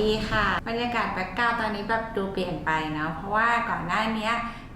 ดีค่ะ บรรยากาศแบ็กกราวตอนนี้แบบดูเปลี่ยนไปเนาะเพราะว่าก่อนหน้านี้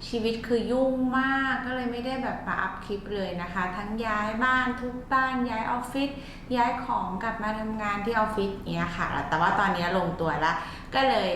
ชีวิตคือยุ่งมากก็เลยไม่ได้แบบมาอัพคลิปเลยนะคะ ทั้งย้ายบ้านทุกบ้านย้ายออฟฟิศย้ายของกลับมาทำงานที่ออฟฟิศเนี้ยค่ะ แต่ว่าตอนนี้ลงตัวแล้วก็เลย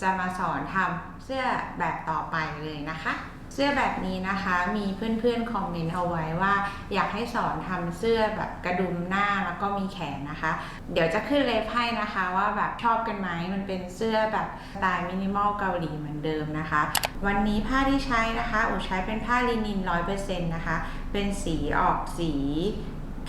จะมาสอนทำเสื้อแบบต่อไปเลยนะคะ เสื้อแบบนี้นะคะมีเพื่อนๆคอมเมนต์เอาไว้ว่า อยากให้สอนทำเสื้อแบบกระดุมหน้า ก็มีแขนนะคะ เดี๋ยวจะขึ้นเลฟให้นะคะว่าแบบชอบกันไหมมันเป็นเสื้อแบบสไตล์มินิมอลเกาหลีเหมือนเดิมนะคะ วันนี้ผ้าที่ใช้นะคะอูใช้เป็นผ้าลินิน100%นะคะ เป็นสีออกสี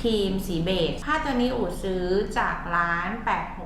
ครีมสีเบจผ้าตัวนี้อูซื้อจากร้าน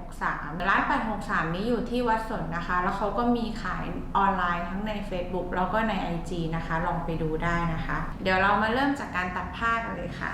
863 ร้าน 863 นี้อยู่ที่วัดสนนะคะ แล้วเขาก็มีขายออนไลน์ทั้งใน Facebook แล้วก็ใน IG นะคะ ลองไปดูได้นะคะ เดี๋ยวเรามาเริ่มจากการตัดผ้ากันเลยค่ะ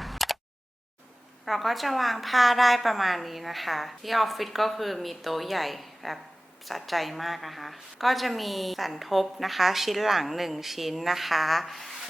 เราก็จะวางผ้าได้ประมาณนี้นะคะ ที่ออฟฟิศก็คือมีโต๊ะใหญ่แบบสะใจมากนะคะ ก็จะมีสันทบนะคะ ชิ้นหลัง 1 ชิ้นนะคะ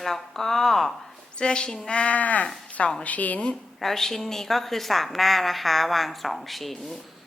แล้วก็เสื้อชิ้นหน้า 2 ชิ้น แล้วชิ้นนี้ก็คือสาบหน้านะคะ วาง 2 ชิ้น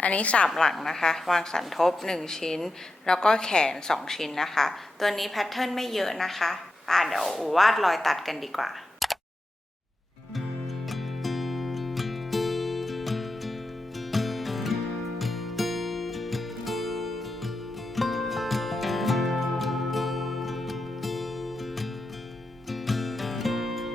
อันนี้สาบหลังนะคะ วางสันทบ 1 ชิ้น แล้วก็แขน 2 ชิ้นนะคะ ตัวนี้แพทเทิร์นไม่เยอะนะคะ อะเดี๋ยวอูวาดรอยตัดกันดีกว่า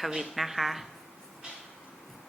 ทวิตนะคะ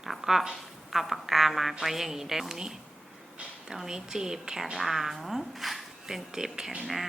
แล้วก็เอาปากกามาไว้อย่างนี้ได้ตรงนี้ ตรงนี้จีบแขนหลัง เป็นจีบแขนหน้า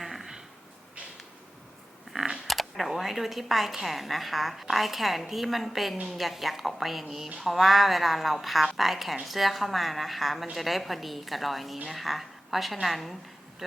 อะเดี๋ยวให้ดูที่ปลายแขนนะคะ ปลายแขนที่มันเป็นหยักๆออกไปอย่างนี้ เพราะว่าเวลาเราพับปลายแขนเสื้อเข้ามานะคะ มันจะได้พอดีกับรอยนี้นะคะ เพราะฉะนั้น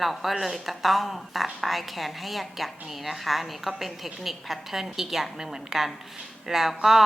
เราก็เลยจะต้องตัดปลายแขนให้หยักๆนี้นะคะอันนี้ก็เป็นเทคนิคแพทเทิร์นอีกอย่างหนึ่งเหมือนกัน แล้วก็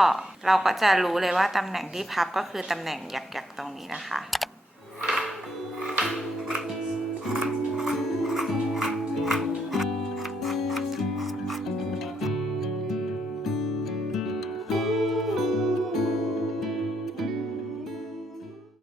เราก็จะรู้เลยว่าตำแหน่งที่พับก็คือตำแหน่งหยักๆตรงนี้นะคะ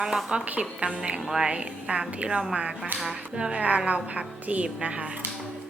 แล้วเราก็ขีดตำแหน่งไว้ตามที่เรามาร์กนะคะ เพื่อเวลาเราพับจีบนะคะ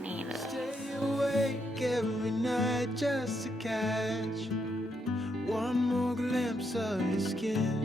นี่เลย Stay awake every night just to catch one more glimpse of your skin.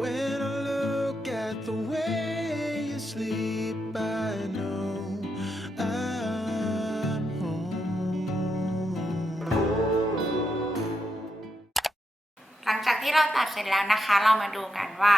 When I look at the way you sleep, I know เราตัดเสร็จแล้วนะคะ เรามาดูกันว่า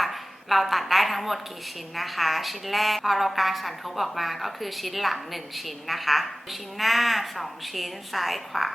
เราตัดได้ทั้งหมดกี่ชิ้นนะคะ ชิ้นแรกพอเรากางสันทบออกมาก็คือชิ้นหลัง 1 ชิ้นนะคะ ชิ้นหน้า 2 ชิ้นซ้ายขวา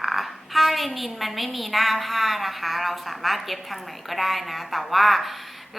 ผ้าลินินมันไม่มีหน้าผ้านะคะ เราสามารถเย็บทางไหนก็ได้นะ แต่ว่า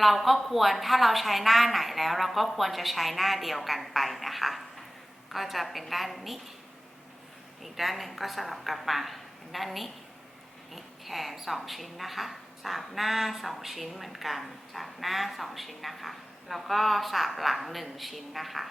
เราก็ควรถ้าเราใช้หน้าไหนแล้ว เราก็ควรจะใช้หน้าเดียวกันไปนะคะ ก็จะเป็นด้านนี้ อีกด้านหนึ่งก็สลับกลับมาเป็นด้านนี้นี่แขนสองชิ้นนะคะ สาบหน้าสองชิ้นเหมือนกันสาบหน้าสองชิ้นนะคะ แล้วก็สาบหลังหนึ่งชิ้นนะคะ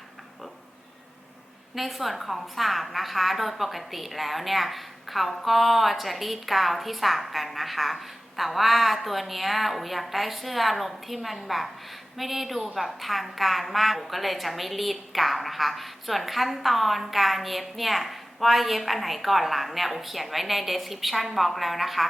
ในส่วนของสาบนะคะ โดยปกติแล้วเนี่ยเขาก็จะรีดกาวที่สาบกันนะคะ แต่ว่าตัวเนี้ยอูอยากได้เสื้ออารมณ์ที่มันแบบไม่ได้ดูแบบทางการมากอูก็เลยจะไม่รีดกาวนะคะ ส่วนขั้นตอนการเย็บเนี่ย ว่าเย็บอันไหนก่อนหลังเนี่ยอูเขียนไว้ใน description box แล้วนะคะ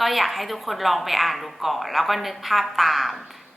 ก็อยากให้ทุกคนลองไปอ่านดูก่อน แล้วก็นึกภาพตาม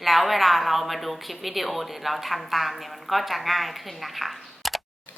แล้วเวลาเรามาดูคลิปวิดีโอหรือเราทำตามเนี่ยมันก็จะง่ายขึ้นนะคะ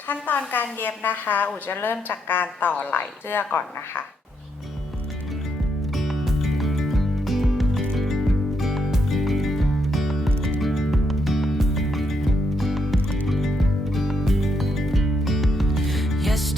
ขั้นตอนการเย็บนะคะอูจะเริ่มจากการต่อไหล่เสื้อก่อนนะคะ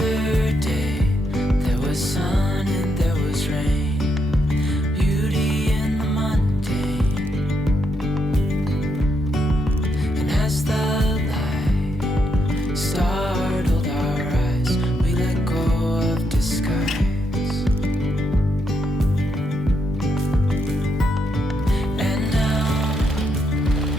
Yesterday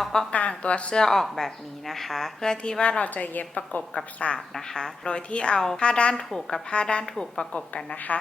เราก็กางตัวเสื้อออกแบบนี้นะคะ เพื่อที่ว่าเราจะเย็บประกบกับสาบนะคะ โดยที่เอาผ้าด้านถูกกับผ้าด้านถูกประกบกันนะคะ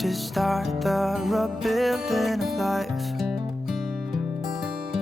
to start the rebuilding of life.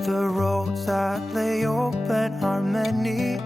The roads that lay open are many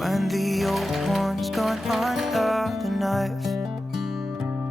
when the old one's gone under the knife.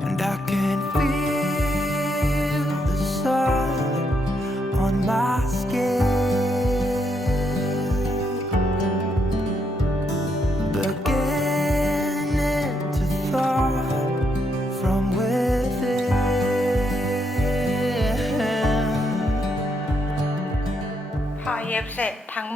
And I can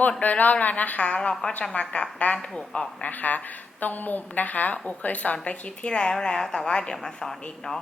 หมดโดยรอบแล้วนะคะ เราก็จะมากลับด้านถูกออกนะคะ ตรงมุมนะคะอูเคยสอนไปคลิปที่แล้วแล้ว แต่ว่าเดี๋ยวมาสอนอีกเนาะ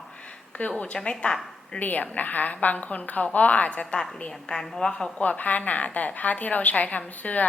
คืออูจะไม่ตัดเหลี่ยมนะคะ บางคนเขาก็อาจจะตัดเหลี่ยมกัน เพราะว่าเขากลัวผ้าหนา แต่ผ้าที่เราใช้ทำเสื้อ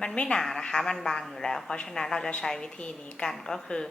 มันไม่หนานะคะ มันบางอยู่แล้ว เพราะฉะนั้นเราจะใช้วิธีนี้กันก็คือ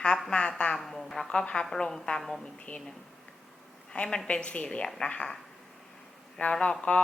พับมาตามมุม แล้วก็พับลงตามมุมอีกทีหนึ่งให้มันเป็นสี่เหลี่ยมนะคะ แล้วเราก็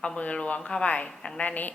เอามือล้วงเข้าไปทางด้านนี้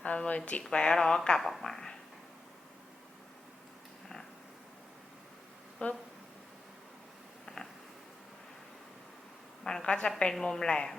เอามือจิกไว้แล้วเราก็กลับออกมาอะปึ๊บอะมันก็จะเป็นมุมแหลม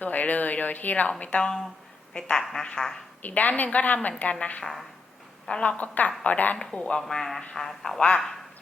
สวยเลยโดยที่เราไม่ต้องไปตัดนะคะ อีกด้านหนึ่งก็ทำเหมือนกันนะคะ แล้วเราก็กลับเอาด้านถูกออกมานะคะ แต่ว่า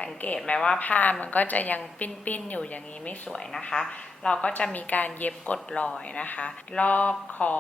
สังเกตไหมว่าผ้ามันก็จะยังปิ้นๆอยู่อย่างนี้ไม่สวยนะคะ เราก็จะมีการเย็บกดรอยนะคะ รอบคอ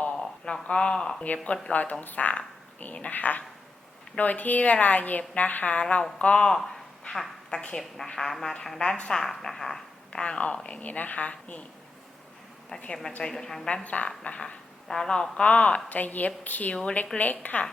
แล้วก็เย็บกดรอยตรงสาบนี้นะคะ โดยที่เวลาเย็บนะคะ เราก็ผักตะเข็บนะคะ มาทางด้านสาบนะคะกางออกอย่างนี้นะคะนี่ตะเข็บมันจะอยู่ทางด้านสาบนะคะ แล้วเราก็จะเย็บคิ้วเล็กๆค่ะ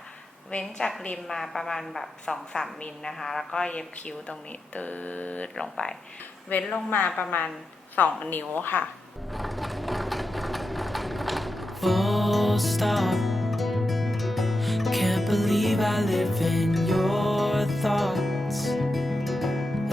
เว้นจากริมมาประมาณแบบสองสามมิลนะคะ แล้วก็เย็บคิ้วตรงนี้ตืดลงไป เว้นลงมาประมาณสองนิ้วค่ะ Full stop. Can't believe I live in your thoughts.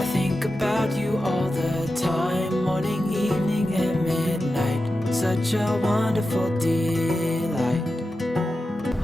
I think about you all the time, morning, evening, and midnight. Such a wonderful delight.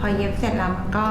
พอเย็บเสร็จแล้วมันก็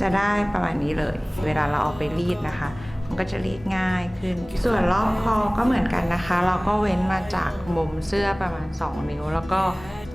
จะได้ประมาณนี้เลย เวลาเราเอาไปรีดนะคะ มันก็จะรีดง่ายขึ้น ส่วนรอบคอก็เหมือนกันนะคะ เราก็เว้นมาจากมุมเสื้อประมาณ 2 นิ้ว แล้วก็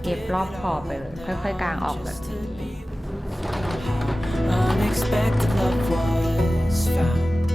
เย็บรอบคอไปเลย ค่อยๆกางออกแบบนี้ Unexpected love was found.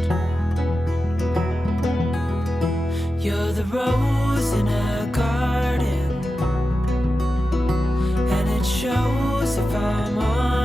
You're the rose in a garden,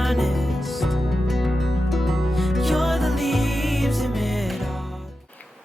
honest. You're the leaves in mid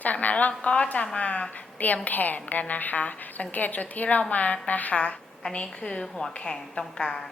จากนั้นเราก็จะมาเตรียมแขนกันนะคะ สังเกตจุดที่เรามาร์กนะคะ อันนี้คือหัวแขนตรงกลาง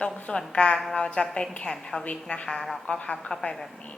ตรงส่วนกลางเราจะเป็นแขนทวิตนะคะ เราก็พับเข้าไปแบบนี้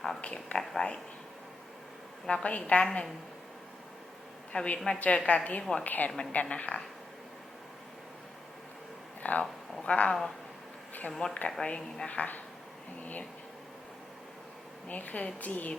เอาเข็มกัดไว้ แล้วก็อีกด้านหนึ่งทวิตมาเจอกันที่หัวแขนเหมือนกันนะคะแล้วผมก็เอา ข็มมดกัดไว้อย่างนี้นะคะอย่างนี้นี่คือจีบ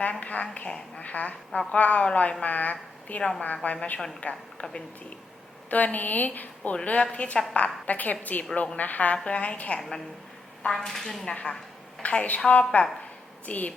ด้านข้างแขนนะคะ เราก็เอารอยมาร์กที่เรามาร์กไว้มาชนกันก็เป็นจีบ ตัวนี้ปู่เลือกที่จะปัดตะเข็บจีบลงนะคะ เพื่อให้แขนมันตั้งขึ้นนะคะ ใครชอบแบบจีบ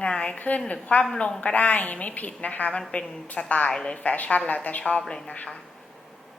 หงายขึ้นหรือคว่ำลงก็ได้ไม่ผิดนะคะ มันเป็นสไตล์เลยแฟชั่นแล้วแต่ชอบเลยนะคะ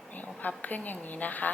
นี่อุพับขึ้นอย่างนี้นะคะ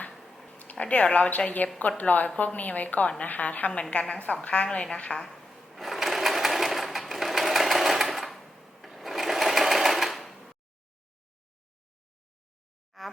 แล้วเดี๋ยวเราจะเย็บกดรอยพวกนี้ไว้ก่อนนะคะทำเหมือนกันทั้งสองข้างเลยนะคะ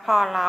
พอเรา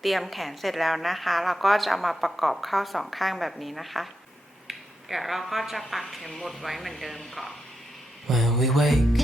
เตรียมแขนเสร็จแล้วนะคะ เราก็จะเอามาประกอบเข้าสองข้างแบบนี้นะคะ เดี๋ยวเราก็จะปักเข็มหมุดไว้เหมือนเดิมก่อน When we wake,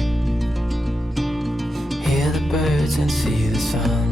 hear the birds and see the sun.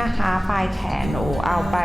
นะคะปลายแขนหนูเอาไป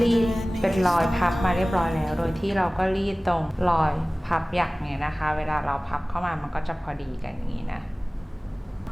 รีดเป็นรอยพับมาเรียบร้อยแล้ว โดยที่เราก็รีดตรงรอยพับหยักเนี่ยนะคะ เวลาเราพับเข้ามามันก็จะพอดีกันอย่างนี้นะ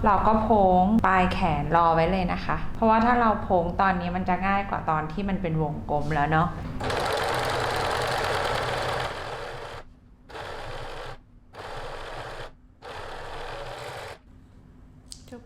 เราก็โพ้งปลายแขนรอไว้เลยนะคะ เพราะว่าถ้าเราโพ้งตอนนี้มันจะง่ายกว่าตอนที่มันเป็นวงกลมแล้วเนาะ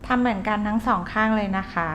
ทำเหมือนกันทั้งสองข้างเลยนะคะ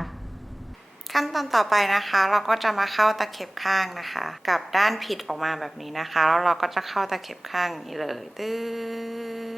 ขั้นตอนต่อไปนะคะ เราก็จะมาเข้าตะเข็บข้างนะคะ กับด้านผิดออกมาแบบนี้นะคะ แล้วเราก็จะเข้าตะเข็บข้างนี้เลยตื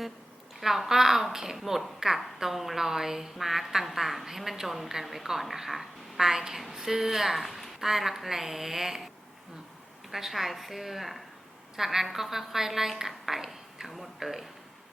ดเราก็เอาเข็มหมุดกัดตรงรอยมาร์กต่างๆ ให้มันจนกันไว้ก่อนนะคะ ปลายแขนเสื้อ ใต้รักแร้อืมแล้วก็ชายเสื้อ จากนั้นก็ค่อยๆไล่กัดไปทั้งหมดเลย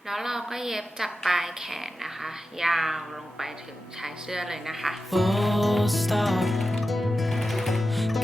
แล้วเราก็เย็บจากปลายแขนนะคะ ยาวลงไปถึงชายเสื้อเลยนะคะ full stop.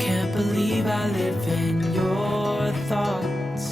Can't believe I live in your thoughts.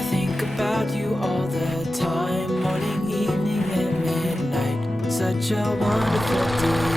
I think about you all the time, morning, evening, and midnight. Such a wonderful delight.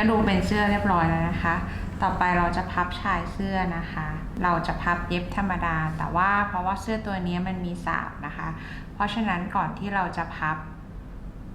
ก็ดูเป็นเสื้อเรียบร้อยแล้วนะคะ ต่อไปเราจะพับชายเสื้อนะคะ เราจะพับเย็บธรรมดา แต่ว่าเพราะว่าเสื้อตัวนี้มันมีสาบนะคะ เพราะฉะนั้นก่อนที่เราจะพับ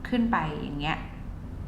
ขึ้นไปอย่างเงี้ย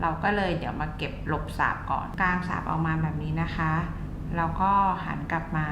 เราก็เลยเดี๋ยวมาเก็บหลบสาบก่อนกางสาบออกมาแบบนี้นะคะ แล้วก็หันกลับมา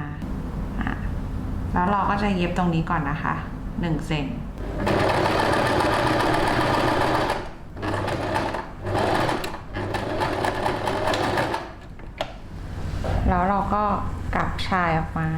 แล้วเราก็จะเย็บตรงนี้ก่อนนะคะ1เซน แล้ว เราก็กลับชายออกมา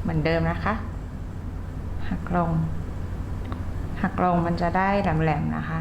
เหมือนเดิมนะคะ หักลง หักลงมันจะได้แหลมๆนะคะ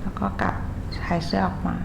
แล้วก็กลับชายเสื้อออกมา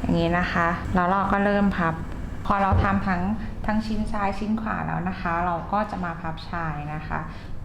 อย่างนี้นะคะ แล้วเราก็เริ่มพับ พอเราทำทั้งทั้งชิ้นซ้ายชิ้นขวาแล้วนะคะ เราก็จะมาพับชายนะคะ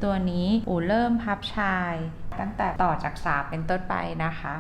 ตัวนี้อูเริ่มพับชาย ตั้งแต่ต่อจากสามเป็นต้นไปนะคะ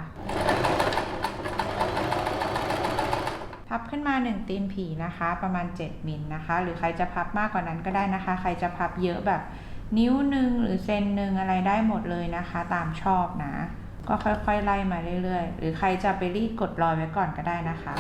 พับขึ้นมา 1 ตีนผีนะคะ ประมาณ 7 มิลนะคะ หรือใครจะพับมากกว่านั้นก็ได้นะคะ ใครจะพับเยอะแบบนิ้วหนึ่งหรือเซนหนึ่งอะไรได้หมดเลยนะคะ ตามชอบนะ ก็ค่อยๆไล่มาเรื่อยๆ หรือใครจะไปรีดกดรอยไว้ก่อนก็ได้นะคะ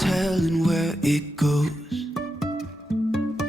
telling where it goes.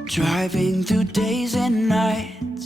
Driving through days and nights.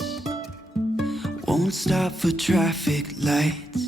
Won't stop for traffic lights.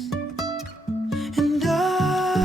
And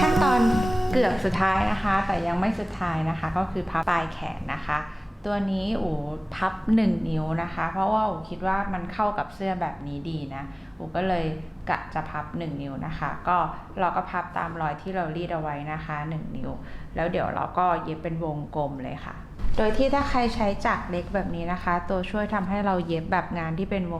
ขั้นตอน I เกือบสุดท้ายนะคะ แต่ยังไม่สุดท้ายนะคะ ก็คือพับปลายแขนนะคะ ตัวนี้อูพับ1นิ้วนะคะ เพราะว่าอูคิดว่ามันเข้ากับเสื้อแบบนี้ดีนะอูก็เลยกะจะพับ1นิ้วนะคะ ก็เราก็พับตามรอยที่เรารีดเอาไว้นะคะ1นิ้ว แล้วเดี๋ยวเราก็เย็บเป็นวงกลมเลยค่ะ โดยที่ถ้าใครใช้จักรเล็กแบบนี้นะคะ ตัวช่วยทำให้เราเย็บแบบงานที่เป็นว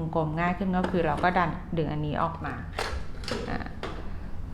งกลมง่ายขึ้นก็คือ เราก็ดันดึงอันนี้ออกมาอ่า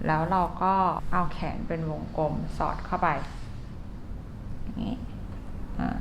แล้วเราก็เอาแขนเป็นวงกลมสอดเข้าไปอย่างนี้อ่า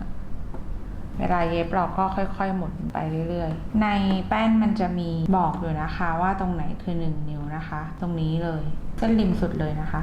เวลาเย็บเราก็ค่อยๆ หมุนไปเรื่อยๆ ในแป้นมันจะมีบอกอยู่นะคะว่าตรงไหนคือ 1 นิ้วนะคะ ตรงนี้เลยเส้นริมสุดเลยนะคะ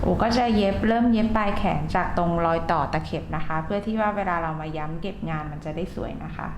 โอก็จะเย็บเริ่มเย็บปลายแขนจากตรงรอยต่อตะเข็บนะคะ เพื่อที่ว่าเวลาเรามาย้ำเก็บงานมันจะได้สวยนะคะ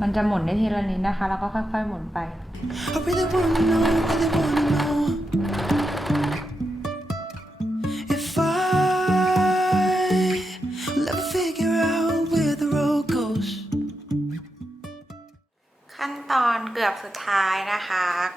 มันจะหมุนได้ทีละนิดนะคะ แล้วก็ค่อย ๆ หมุนไป I really wanna know, really wanna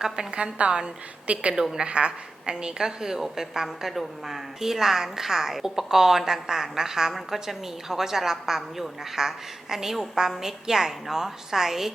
ก็เป็นขั้นตอนติดกระดุมนะคะ อันนี้ก็คือโอไปปั๊มกระดุมมา ที่ร้านขายอุปกรณ์ต่างๆนะคะ มันก็จะมีเขาก็จะรับปั๊มอยู่นะคะ อันนี้อุปั๊มเม็ดใหญ่เนาะไซส์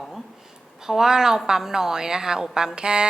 32 เพราะว่าเราปั๊มน้อยนะคะอุปั๊มแค่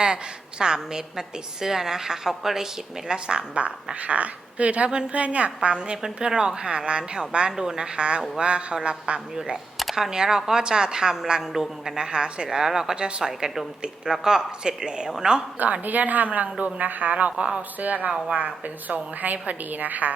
3 เม็ดมาติดเสื้อนะคะเขาก็เลยคิดเม็ดละ 3 บาทนะคะ คือถ้าเพื่อนๆอยากปั๊มเนี่ยเพื่อนๆลองหาร้านแถวบ้านดูนะคะหรือว่าเขารับปั๊มอยู่แหละคราวนี้เราก็จะทำรังดุมกันนะคะ เสร็จแล้วเราก็จะสอยกระดุมติดแล้วก็เสร็จแล้วเนาะก่อนที่จะทำรังดุมนะคะ เราก็เอาเสื้อเราวางเป็นทรงให้พอดีนะคะ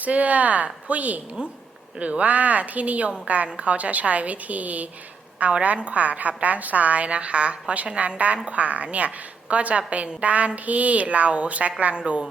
เสื้อผู้หญิง หรือว่าที่นิยมกันเขาจะใช้วิธีเอาด้านขวาทับด้านซ้ายนะคะ เพราะฉะนั้นด้านขวาเนี่ยก็จะเป็นด้านที่เราแซกรังดุม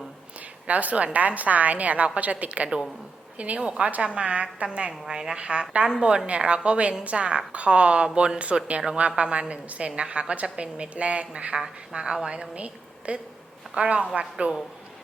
แล้วส่วนด้านซ้ายเนี่ยเราก็จะติดกระดุม ทีนี้โอก็จะมาร์กตำแหน่งไว้นะคะ ด้านบนเนี่ยเราก็เว้นจากคอบนสุดเนี่ยลงมาประมาณ1เซนนะคะ ก็จะเป็นเม็ดแรกนะคะ มาร์กเอาไว้ตรงนี้ตึ๊ดแล้วก็ลองวัดดู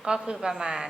ก็คือประมาณ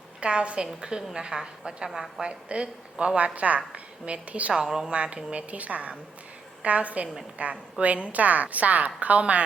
9เซนครึ่งนะคะ ก็จะมาร์กไว้ตึ๊ดก็วัดจากเม็ดที่ 2 ลงมาถึงเม็ดที่ 3 9เซนเหมือนกัน เว้นจากสาบเข้ามา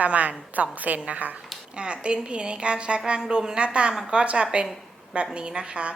ประมาณ 2 เซนนะคะ อ่าตีนผีในการชักรังดุมหน้าตามันก็จะเป็นแบบนี้นะคะ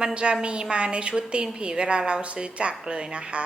มันจะมีมาในชุดตีนผีเวลาเราซื้อจักรเลยนะคะ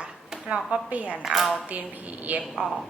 เราก็เปลี่ยนเอาตีนผีเย็บออก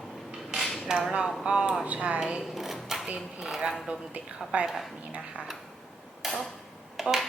แล้วเราก็ใช้ตีนผีรังดุมติดเข้าไปแบบนี้นะคะปุ๊บปุ๊บ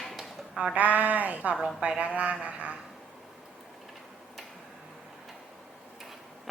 เอาได้สอดลงไปด้านล่างนะคะ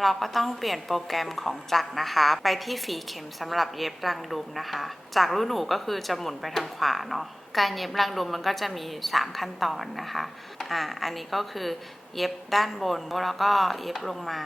เราก็ต้องเปลี่ยนโปรแกรมของจักรนะคะ ไปที่ฝีเข็มสำหรับเย็บรังดุมนะคะ จากรุ่นหนูก็คือจะหมุนไปทางขวาเนาะการเย็บรังดุมมันก็จะมี 3 ขั้นตอนนะคะอ่าอันนี้ก็คือเย็บด้านบนแล้วก็เย็บลงมา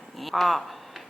อย่างนี้ก็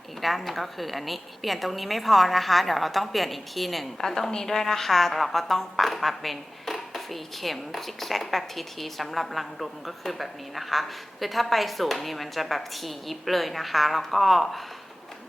อีกด้านนึงก็คืออันนี้เปลี่ยนตรงนี้ไม่พอนะคะ เดี๋ยวเราต้องเปลี่ยนอีกทีหนึ่งแล้วตรงนี้ด้วยนะคะ เราก็ต้องปักมาเป็นีเข็มซิกแซกแบบทีๆสำหรับรังดุมก็คือแบบนี้นะคะ คือถ้าไปสูงนี่มันจะแบบทียิบเลยนะคะ แล้วก็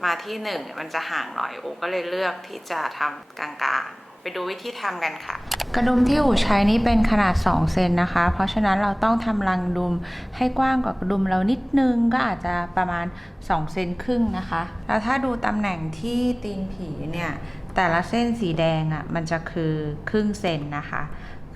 มาที่หนึ่งมันจะห่างหน่อยโอก็เลยเลือกที่จะทำกลางๆ ไปดูวิธีทำกันค่ะ กระดุมที่อูใช้นี่เป็นขนาด 2 เซนนะคะ เพราะฉะนั้นเราต้องทำรังดุมให้กว้างกว่ากระดุมเรานิดนึงก็อาจจะประมาณ 2 เซนครึ่งนะคะ แล้วถ้าดูตำแหน่งที่ตีนผีเนี่ยแต่ละเส้นสีแดงอะ่ะมันจะคือครึ่งเซนนะคะ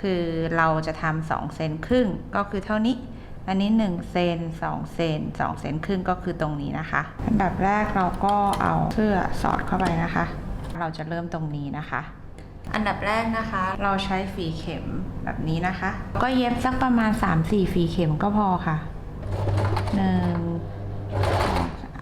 คือเราจะทำสองเซนครึ่งก็คือเท่านี้ อันนี้1เซน2เซน2เซนครึ่งก็คือตรงนี้นะคะ อันดับแรกเราก็เอาเสื้อสอดเข้าไปนะคะ เราจะเริ่มตรงนี้นะคะ อันดับแรกนะคะ เราใช้ฝีเข็มแบบนี้นะคะ ก็เย็บสักประมาณ 3-4 ฝีเข็มก็พอค่ะหนึ่ง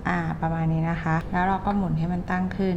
อ่าประมาณนี้นะคะ แล้วเราก็หมุนให้มันตั้งขึ้น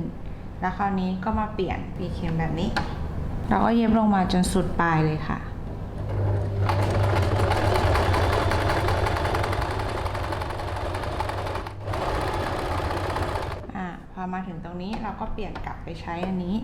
แล้วคราวนี้ก็มาเปลี่ยนฝีเข็มแบบนี้ เราก็เย็บลงมาจนสุดปลายเลยค่ะ พอมาถึงตรงนี้เราก็เปลี่ยนกลับไปใช้อันนี้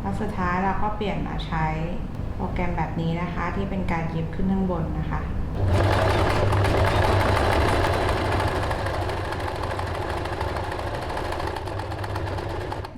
แล้วสุดท้ายเราก็เปลี่ยนมาใช้โปรแกรมแบบนี้นะคะ ที่เป็นการเย็บขึ้นข้างบนนะคะ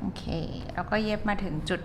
โอเค เราก็เย็บมาถึงจุด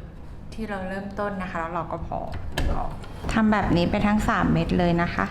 ที่เราเริ่มต้นนะคะ แล้วเราก็พอทำแบบนี้ไปทั้ง 3 เม็ดเลยนะคะ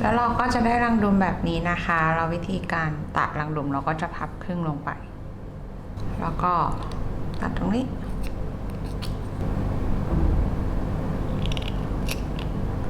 แล้วเราก็จะได้รังดุมแบบนี้นะคะ เราวิธีการตัดรังดุมเราก็จะพับครึ่งลงไป แล้วก็ตัดตรงนี้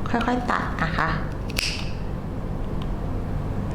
ค่อยๆตัดนะคะ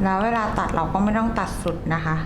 แล้วเวลาตัดเราก็ไม่ต้องตัดสุดนะคะ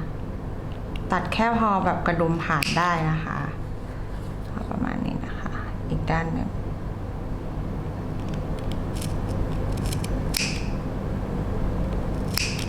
ตัดแค่พอแบบกระดุมผ่านได้นะคะประมาณนี้นะคะ อีกด้านหนึ่ง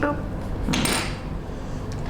ปุ๊บ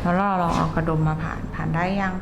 แล้วเราลองเอากระดุมมาผ่านผ่านได้ยัง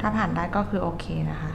ถ้าผ่านได้ก็คือโอเคนะคะ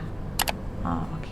อ๋อโอเค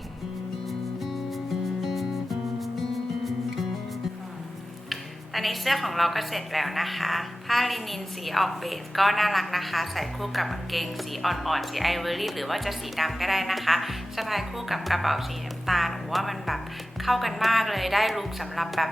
นนี้เสื้อของเราก็เสร็จแล้วนะคะ ผ้าลินินสีออกเบจก็น่ารักนะคะ ใส่คู่กับกางเกงสีอ่อนๆ สีไอเวอรี่หรือว่าจะสีดำก็ได้นะคะ สะพายคู่กับกระเป๋าสีน้ำตาลว่ามันแบบเข้ากันมากเลย ได้ลุคสำหรับแบบ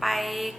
ไป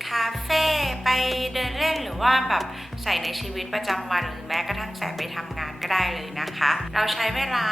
คาเฟ่ไปเดินเล่นหรือว่าแบบใส่ในชีวิตประจำวันหรือแม้กระทั่งใส่ไปทำงานก็ได้เลยนะคะ เราใช้เวลา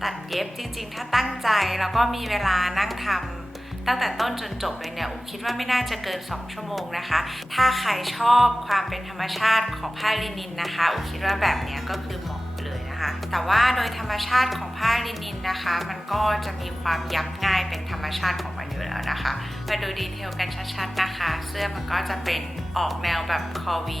ตัดเย็บจริงๆ ถ้าตั้งใจแล้วก็มีเวลานั่งทำ ตั้งแต่ต้นจนจบเลยเนี่ยอุคิดว่าไม่น่าจะเกิน 2 ชั่วโมงนะคะ ถ้าใครชอบความเป็นธรรมชาติของผ้าลินินนะคะอุคิดว่าแบบเนี้ยก็คือเหมาะเลยนะคะ แต่ว่าโดยธรรมชาติของผ้าลินินนะคะ มันก็จะมีความยับง่ายเป็นธรรมชาติของมันอยู่แล้วนะคะ มาดูดีเทลกันชัดๆนะคะ เสื้อมันก็จะเป็นออกแนวแบบคอวี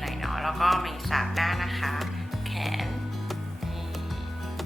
หน่อยเนาะแล้วก็มีสามหน้านะคะ แขน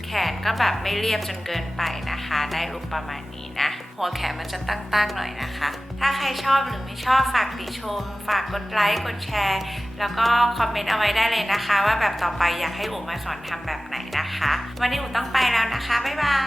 แขนก็แบบไม่เรียบจนเกินไปนะคะ ได้ลุคประมาณนี้ นะ หัวแขนมันจะตั้งๆหน่อยนะคะ ถ้าใครชอบหรือไม่ชอบฝากติชม ฝากกดไลค์กดแชร์ แล้วก็คอมเมนต์เอาไว้ได้เลยนะคะ ว่าแบบต่อไปอยากให้อู๋มาสอนทำแบบไหนนะคะ วันนี้อู๋ต้องไปแล้วนะคะ บ๊ายบา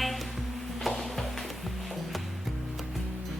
ย